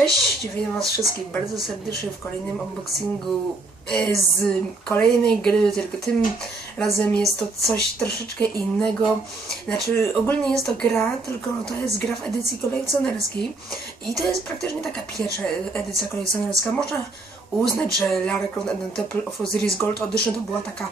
Cześć, witam was wszystkich bardzo serdecznie w kolejnym unboxingu e, z kolejnej gry, tylko tym razem jest to coś troszeczkę innego. Znaczy, ogólnie jest to gra, tylko to jest gra w edycji kolekcjonerskiej i to jest praktycznie taka pierwsza edycja kolekcjonerska. Można uznać, że Lara Croft and the Temple of Osiris Gold Edition to była taka,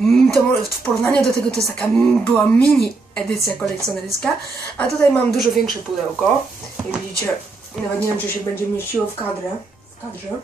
mm, to w porównaniu do tego to jest taka, mm, była mini edycja kolekcjonerska, a tutaj mam dużo większe pudełko. Jak widzicie, nawet nie wiem, czy się będzie mieściło w kadrze, w kadrze,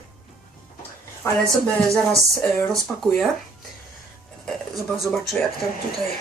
ale sobie zaraz e, rozpakuję. E, zobacz, zobaczę jak tam tutaj.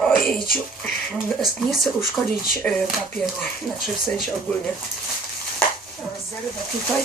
Ojejciu, nie chcę uszkodzić e, papieru, znaczy w sensie ogólnie. Zerwę tutaj.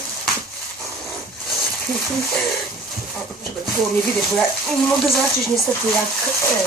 O, żeby było mnie widać, bo ja nie mogę zobaczyć niestety jak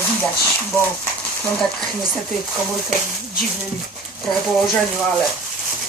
widać, bo mam tak niestety komórkę w dziwnym trochę położeniu, ale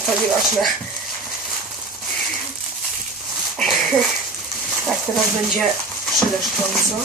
to nieważne. tak, teraz będzie przyleszcząco.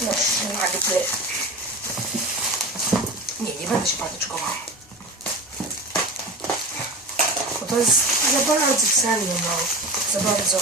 No szlagby. Nie, nie będę się patyczkował. Bo to jest za bardzo cenne, no. Za bardzo.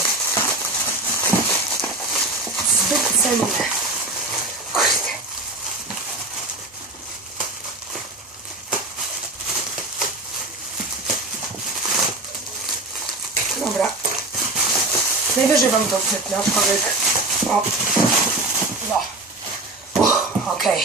Zbyt cenne. Dobra. Najwyżej wam to wytnę, aczkolwiek... O. No. Uff, Okej.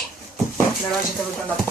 Na razie to wygląda tak.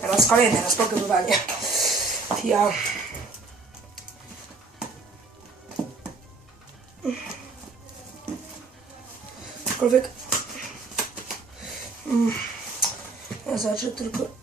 Teraz kolejne rozpakowywanie. Ja... Aczkolwiek... Mm, ja zacznę tylko...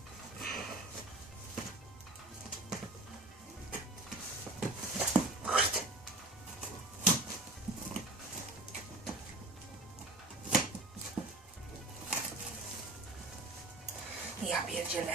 pierdzielę.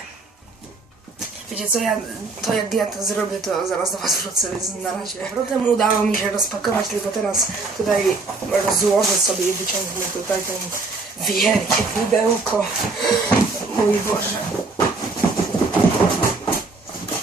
Wiecie co, ja, to jak ja to zrobię, to zaraz do was wrócę, więc na razie. Potem udało mi się rozpakować, tylko teraz tutaj rozłożę sobie i wyciągnę tutaj ten wielkie pudełko. Mój Boże.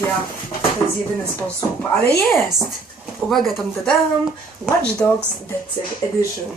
Ja, to jest jedyny sposób, ale jest! Uwaga, tam dodam, Watch Dogs DCEG Edition.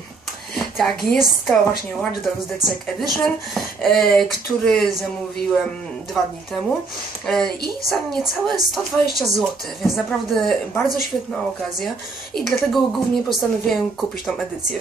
Tak, jest to właśnie Watch Dogs DCEG Edition, e, który zamówiłem dwa dni temu e, i za niecałe 120 zł, więc naprawdę bardzo świetna okazja i dlatego głównie postanowiłem kupić tą edycję.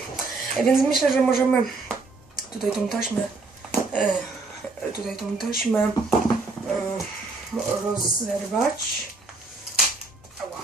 E, więc myślę, że możemy tutaj tą taśmę, e, tutaj tą taśmę e, rozerwać. Ała.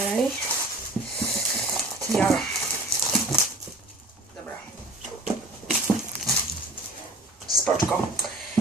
Okej. Ja. Dobra. Spoczko.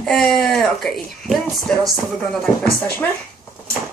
Eee, Okej, więc teraz to wygląda tak bez taśmy.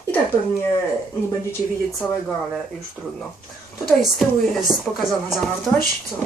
I tak pewnie nie będziecie widzieć całego, ale już trudno. Tutaj z tyłu jest pokazana zawartość, co,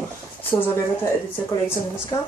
co zawiera ta edycja kolekcjonerska.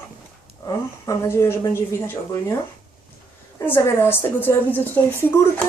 O, mam nadzieję, że będzie widać ogólnie. Więc zawiera z tego co ja widzę tutaj figurkę.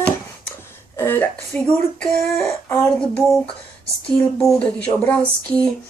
E, tak, figurkę, artbook, steelbook, jakieś obrazki.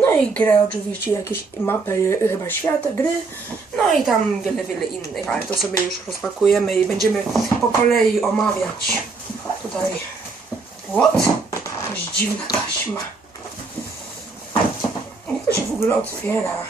No i grę oczywiście, jakieś mapy chyba świata, gry. No i tam wiele, wiele innych, ale to sobie już rozpakujemy i będziemy po kolei omawiać. Tutaj. What? Jakaś dziwna taśma. Jak to się w ogóle otwiera?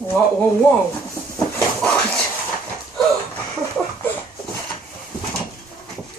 Wow, wow, wow.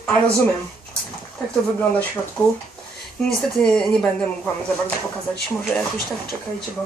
A rozumiem. Tak to wygląda w środku. Niestety nie będę mógł wam za bardzo pokazać. Może jakoś tak czekajcie, bo.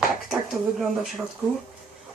Tak, tak to wygląda w środku.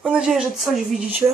Mam nadzieję, że coś widzicie.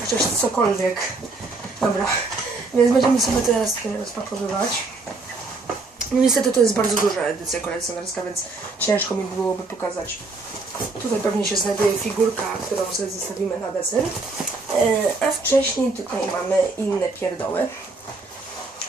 Chociaż cokolwiek. Dobra. Więc będziemy sobie teraz rozpakowywać. No niestety to jest bardzo duża edycja kolekcjonerska, więc ciężko mi byłoby pokazać. Tutaj pewnie się znajduje figurka, którą sobie zostawimy na deser. E, a wcześniej tutaj mamy inne pierdoły.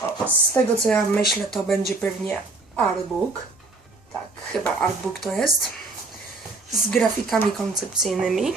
O, z tego co ja myślę, to będzie pewnie artbook. Tak, chyba artbook to jest. Z grafikami koncepcyjnymi.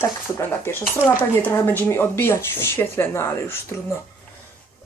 Tak wygląda pierwsza strona. Pewnie trochę będzie mi odbijać w świetle, no ale już trudno.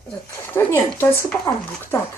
Tak, to nie, to jest chyba artbook, tak.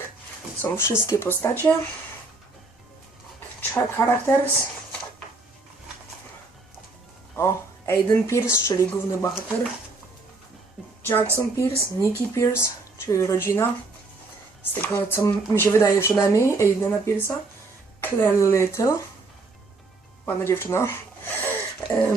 Są wszystkie postacie. Cha- Characters. O, Aiden Pierce, czyli główny bohater. Jackson Pierce, Nikki Pierce, czyli rodzina. Z tego, co mi się wydaje przynajmniej, Aidena Pierce'a. Claire Little. Ładna dziewczyna. E,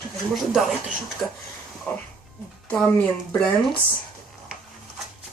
czekaj, może dalej troszeczkę. O, Damien Branks.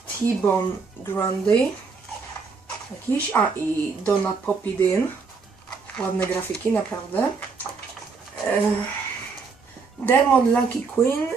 T-Bone Grundy. Jakiś. A i Donna Popidin. Ładne grafiki, naprawdę. E, Demon Lucky Queen.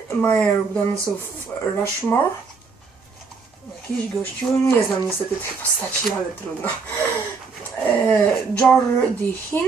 Guns of Rushmore. Jakiś gościu. Nie znam niestety tej postaci, ale trudno. E, Jordi Hin.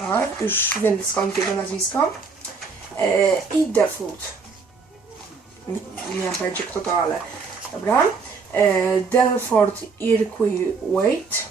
A, już wiem skąd jego nazwisko. E, I Default. Nie, nie pojęcia kto to, ale dobra. E, Delford Irqui Wait.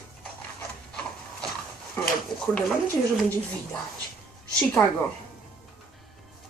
E, Kurde, mam nadzieję, że będzie widać. Chicago.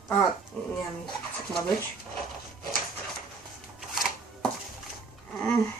A, nie wiem, to ma być. Mm.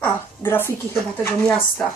A, grafiki chyba tego miasta.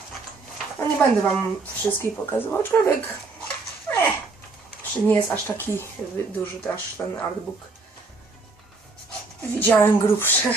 No nie będę wam wszystkich pokazywał, aczkolwiek eh, nie jest aż taki duży też ten artbook. Widziałem grubsze.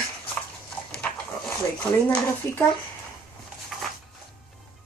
O, tutaj kolejna grafika.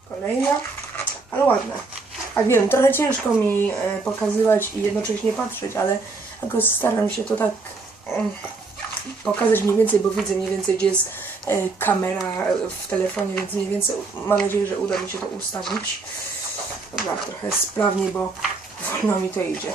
Kolejna, ale ładna. A wiem, trochę ciężko mi e, pokazywać i jednocześnie patrzeć, ale jakoś staram się to tak e, pokazać mniej więcej, bo widzę mniej więcej, gdzie jest e, kamera w telefonie, więc mniej więcej mam nadzieję, że uda mi się to ustawić. Dobra, trochę sprawniej, bo wolno mi to idzie.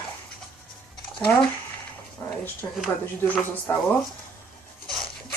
Tak. A jeszcze chyba dość dużo zostało.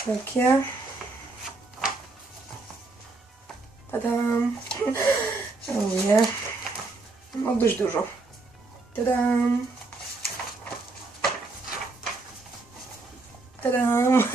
Takie. Tadam. O nie. No dość dużo. Tadam. Tadam.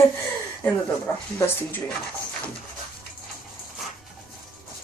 No dobra, bez tych drzwi.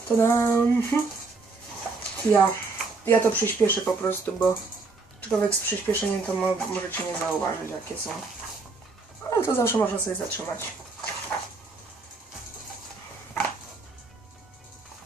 Tadam. Ja, ja to przyspieszę po prostu, bo aczkolwiek z przyspieszeniem to mo możecie nie zauważyć jakie są. Ale to zawsze można sobie zatrzymać.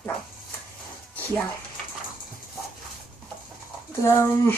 No. Ja. Tadam.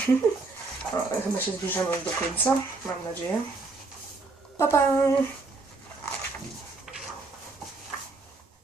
O, chyba się zbliżamy już do końca, mam nadzieję. Pa, pa.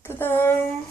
Tadam.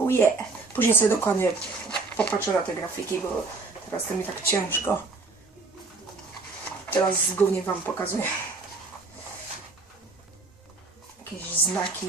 Oh yeah. Później sobie dokładnie popatrzę na te grafiki, bo teraz to mi tak ciężko. Teraz głównie wam pokazuję jakieś znaki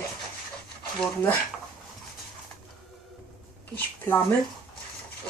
wodne. Jakieś plamy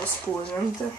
rozpłynęte.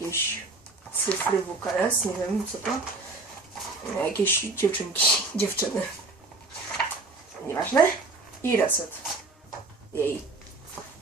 Jakieś cyfry WKS, nie wiem co to. Jakieś dziewczynki, dziewczyny. Nieważne. I reset. Jej.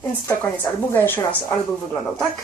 Więc to koniec artbooka. Jeszcze raz artbook wyglądał tak.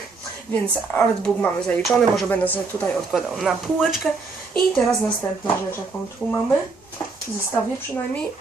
Więc artbook mamy zaliczony. Może będę sobie tutaj odkładał na półeczkę. I teraz następna rzecz, jaką tu mamy. W zestawie przynajmniej.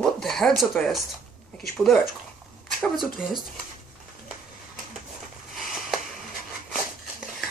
What the hell? Co to jest? Jakieś pudełeczko. Ciekawe co tu jest.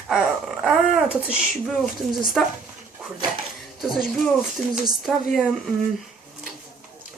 A, a, to coś było w tym zestawie. Kurde. To coś było w tym zestawie. Mm,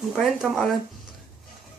nie pamiętam, ale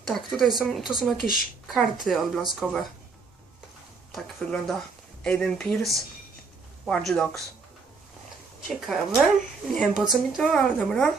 tak, tutaj są, to są jakieś karty odblaskowe. Tak wygląda Aiden Pierce, Watch Dogs. Ciekawe. Nie wiem po co mi to, ale dobra.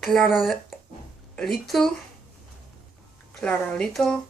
Clara Little. Clara Little,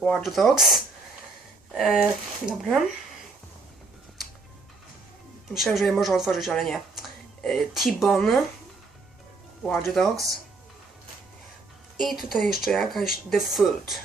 Watch Dogs. E, dobra. Myślałem, że je można otworzyć, ale nie. E, T-Bone, Watch Dogs. I tutaj jeszcze jakaś The Food.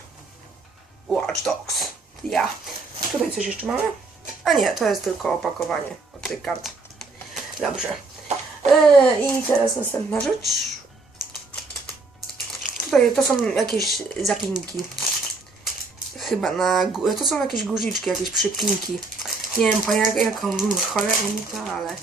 Watch Dogs. Ja. Tutaj coś jeszcze mamy? A nie, to jest tylko opakowanie od tych kart. Dobrze. E, I teraz następna rzecz. Tutaj to są jakieś zapinki. Chyba na. To są jakieś guziczki, jakieś przypinki. Nie wiem po jak, jaką cholerę mi to, ale.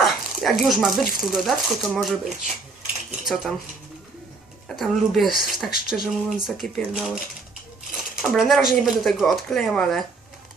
A, jak już ma być w tym dodatku, to może być. Co tam? Ja tam lubię, tak szczerze mówiąc, takie pierdoły. Dobra, na razie nie będę tego odklejał, ale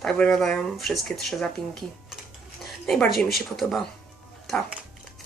tak wyglądają wszystkie trzy zapinki. Najbardziej mi się podoba ta,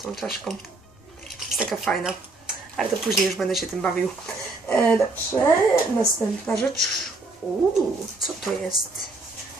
tą czaszką. Jest taka fajna. Ale to później już będę się tym bawił. E, dobrze, następna rzecz. Uuu, co to jest?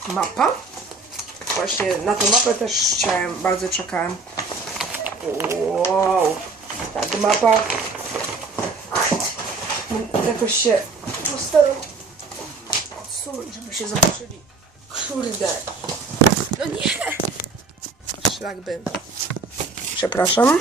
Mapa? Właśnie na tą mapę też chciałem, bardzo czekałem. Wow, tak, mapa. Jakoś się postaram odsunąć, żeby się zobaczyli. Kurde. No nie! Szlak by. Przepraszam.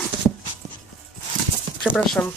Przepraszam.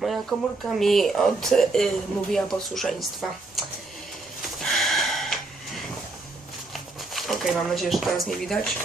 Moja komórka mi odmówiła posłuszeństwa. Okej, mam nadzieję, że teraz nie widać.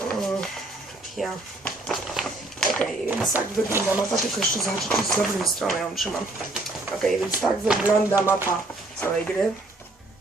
Mm, Ja. Okej, więc tak wygląda mapa, tylko jeszcze zobaczę, czy z dobrej strony ją trzymam. Okej, więc tak wygląda mapa całej gry.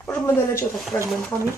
Może będę leciał tak fragmentami.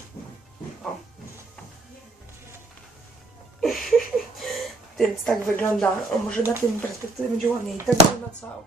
Tak wygląda. O, może na tym perspektywie będzie ładniej. Tak wygląda cała.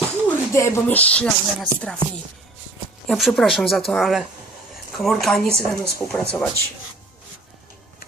Kurde, bo mnie szlak zaraz trafi. Ja przepraszam za to, ale komórka nie chce ze mną współpracować.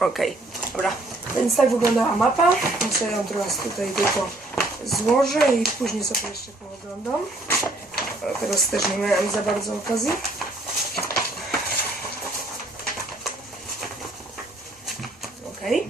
Okej, dobra. Więc tak wygląda mapa. Ja ją teraz tutaj tylko złożę i później sobie jeszcze pooglądam. Ale teraz też nie miałem za bardzo okazji. Okej.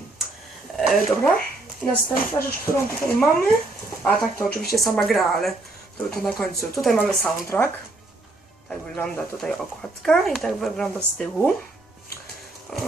E, Dobra. Następna rzecz, którą tutaj mamy. A tak, to oczywiście sama gra, ale to, to na końcu. Tutaj mamy soundtrack. Tak wygląda tutaj okładka i tak wygląda z tyłu.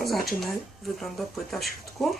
Zobaczymy, jak wygląda płyta w środku.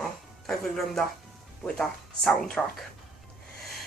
O, tak wygląda płyta soundtrack.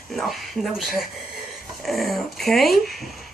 No, dobrze. E, Okej,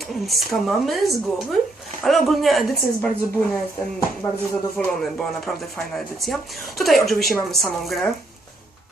więc to mamy z głowy. Ale ogólnie edycja jest bardzo bujna, jestem bardzo zadowolony, była naprawdę fajna edycja. Tutaj oczywiście mamy samą grę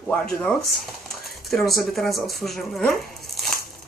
Watch Dogs, którą sobie teraz otworzymy.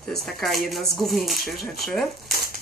To jest taka jedna z główniejszych rzeczy,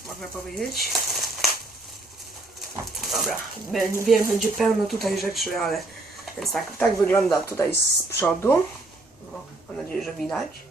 można powiedzieć. Dobra, wiem, będzie pełno tutaj rzeczy, ale więc tak, tak wygląda tutaj z przodu. Mam nadzieję, że widać.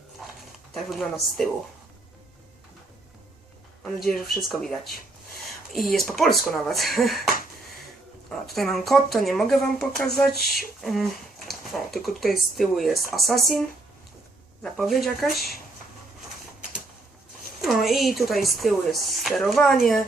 Tak wygląda z tyłu. Mam nadzieję, że wszystko widać. I jest po polsku nawet. O, tutaj mam kod, to nie mogę wam pokazać. Mm. O, tylko tutaj z tyłu jest Assassin. Zapowiedź jakaś. No i tutaj z tyłu jest sterowanie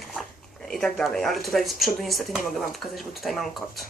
i tak dalej. Ale tutaj z przodu niestety nie mogę wam pokazać, bo tutaj mam kod.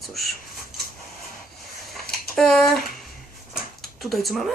Cóż. E, tutaj co mamy?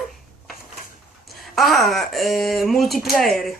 Aha, e, multiplayer.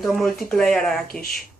Do multiplayera jakieś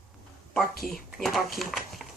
paki, nie paki.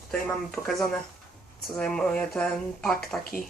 Tutaj mamy pokazane, co zajmuje ten pak taki.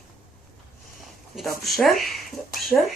Dobrze, dobrze.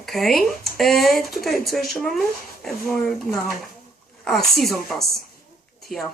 Okej. E, Tutaj co jeszcze mamy? Evolve Now. A, Season Pass. Tia.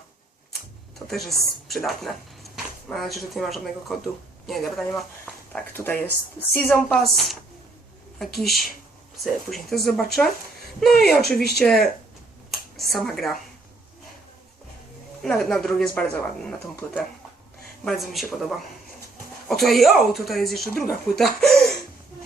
To też jest przydatne. Mam nadzieję, że tu nie ma żadnego kodu. Nie, dobra, nie ma. Tak, tutaj jest Season Pass. Jakiś. Sobie później też zobaczę. No i oczywiście sama gra. Na, na drugie jest bardzo ładny, na tą płytę. Bardzo mi się podoba. O tutaj, o, tutaj jest jeszcze druga płyta.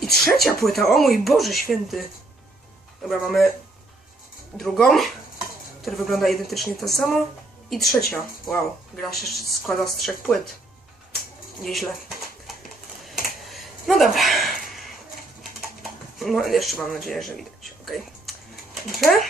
I trzecia płyta, o mój Boże święty. Dobra, mamy drugą, która wygląda identycznie to samo. I trzecia. Wow, gra się składa z trzech płyt. Nieźle. No dobra. No jeszcze mam nadzieję, że widać. Okej. Dobrze.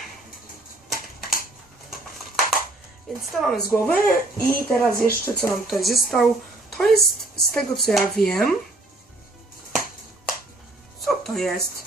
Więc to mamy z głowy. I teraz jeszcze co nam tutaj został. To jest z tego co ja wiem. Co to jest?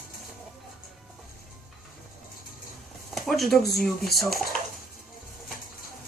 Watch Dogs Ubisoft.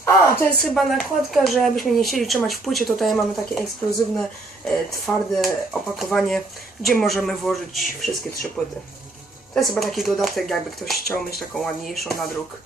A, to jest chyba nakładka, że abyśmy nie chcieli trzymać w płycie, tutaj mamy takie ekskluzywne, e, twarde opakowanie, gdzie możemy włożyć wszystkie trzy płyty. To jest chyba taki dodatek, jakby ktoś chciał mieć taką ładniejszą nadruk.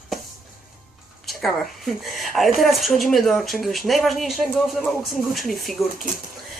Ciekawe. Ale teraz przechodzimy do czegoś najważniejszego w tym unboxingu, czyli figurki,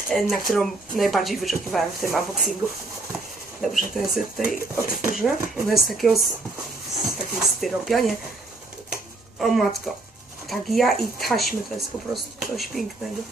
e, na którą najbardziej wyczekiwałem w tym unboxingu. Dobrze, to sobie tutaj otworzę. Ona jest takiego, z, takiej styropianie. O matko. Tak ja i taśmy to jest po prostu coś pięknego.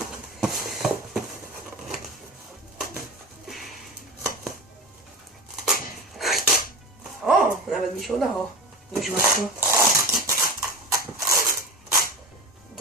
O, nawet mi się udało. Dość łatwo.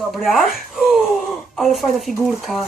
Dobra. Ale fajna figurka.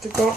Tylko...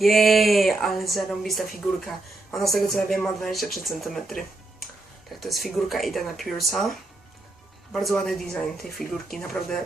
Jej, ale zarąbista figurka. Ona z tego co ja wiem ma 23 cm. Tak, to jest figurka Idana Pierce'a. Bardzo ładny design tej figurki. Naprawdę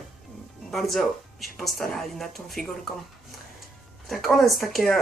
bardzo się postarali nad tą figurką. Tak, ona jest takie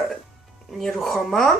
nieruchoma,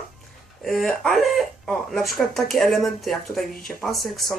y, ale o, na przykład takie elementy, jak tutaj widzicie, pasek są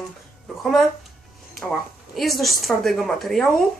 ruchome. Ała. Jest dość twardego materiału.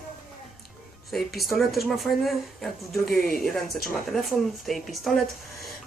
Tutaj pistolet też ma fajny, jak w drugiej ręce trzyma telefon, w tej pistolet.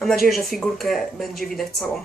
Mam nadzieję, że figurkę będzie widać całą.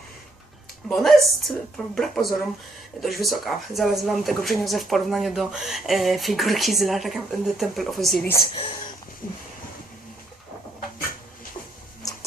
Bo ona jest, wbrew pozorom, dość wysoka. Zaraz wam tego przyniosę w porównaniu do e, figurki z Laraka The Temple of Osiris.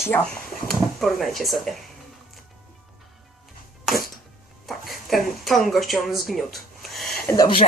Ja, porównajcie sobie. Tak, ten, ten gościom zgniótł. Dobrze.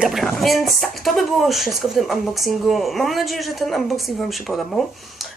Dobra, więc tak, to by było wszystko w tym unboxingu. Mam nadzieję, że ten unboxing Wam się podobał.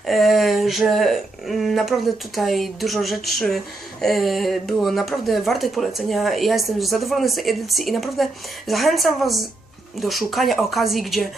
E, że mm, naprawdę tutaj dużo rzeczy e, było naprawdę wartych polecenia. Ja jestem zadowolony z tej edycji i naprawdę zachęcam Was do szukania okazji, gdzie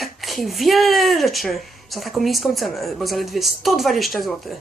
tak wiele rzeczy za taką niską cenę, bo zaledwie 120 zł.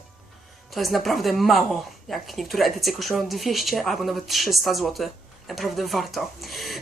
To jest naprawdę mało. Jak niektóre edycje kosztują 200 albo nawet 300 zł. Naprawdę warto.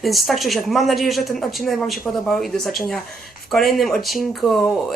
Więc tak czy siak, mam nadzieję, że ten odcinek Wam się podobał i do zobaczenia w kolejnym odcinku,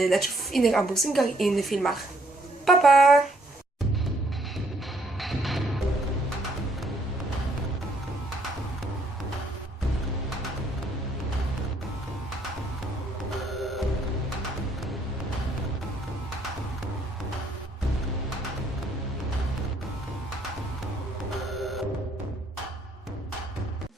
yy, znaczy w innych unboxingach i innych filmach. Pa, pa!